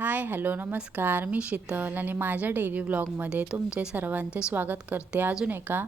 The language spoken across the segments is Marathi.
हाय हॅलो नमस्कार. मी शीतल आणि माझ्या डेली व्लॉगमध्ये तुमचे सर्वांचे स्वागत करते अजून एका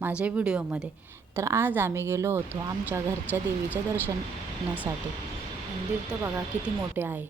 माझ्या व्हिडिओमध्ये. तर आज आम्ही गेलो होतो आमच्या घरच्या देवीच्या दर्शनासाठी. मंदिर तर बघा किती मोठे आहे.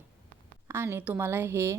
आणि तुम्हाला हे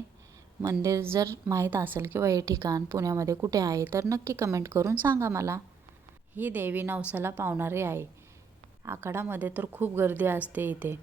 मंदिर जर माहीत असेल किंवा हे ठिकाण पुण्यामध्ये कुठे आहे तर नक्की कमेंट करून सांगा मला. ही देवी नवसाला पावणारी आहे. आखाडामध्ये तर खूप गर्दी असते इथे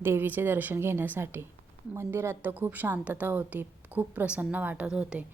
देवीचे दर्शन घेण्यासाठी. मंदिरात तर खूप शांतता होती खूप प्रसन्न वाटत होते.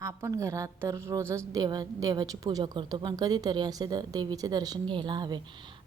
आपण घरात तर रोजच देवा देवाची पूजा करतो पण कधीतरी असे द देवीचे दर्शन घ्यायला हवे.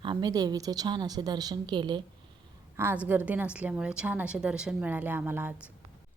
आम्ही देवीचे छान असे दर्शन केले. आज गर्दी नसल्यामुळे छान असे दर्शन मिळाले आम्हाला आज.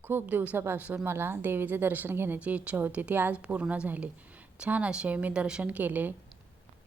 खूप दिवसापासून मला देवीचे दर्शन घेण्याची इच्छा होती ती आज पूर्ण झाली. छान असे मी दर्शन केले.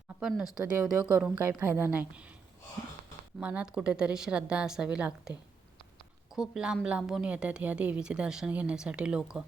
आपण नुसतं देवदेव करून काही फायदा नाही. मनात कुठेतरी श्रद्धा असावी लागते. खूप लांब लांबून येतात ह्या देवीचे दर्शन घेण्यासाठी लोक.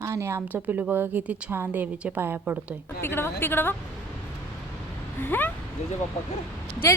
आणि आमचं पिलू बघा किती छान देवीचे पाया पडतोय. तिकडं बघ तिकडं बघ. जय जय बाप्पा कर. जय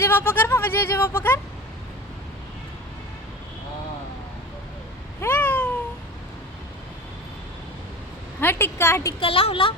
बाबा जय जय बाप्पा कर. हे. हा. टिक्का हा टिक्का लावला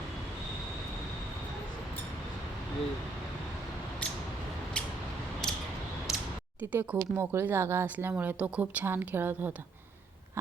तिथे खूप मोकळी जागा असल्यामुळे तो खूप छान खेळत होता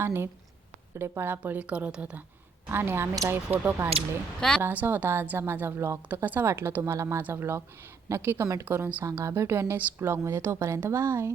आणि इकडे पळापळी करत होता. आणि आम्ही काही फोटो काढले. तर असा होता आजचा माझा व्लॉग तर कसा वाटला तुम्हाला माझा व्लॉग नक्की कमेंट करून सांगा. भेटूया नेक्स्ट ब्लॉगमध्ये तोपर्यंत बाय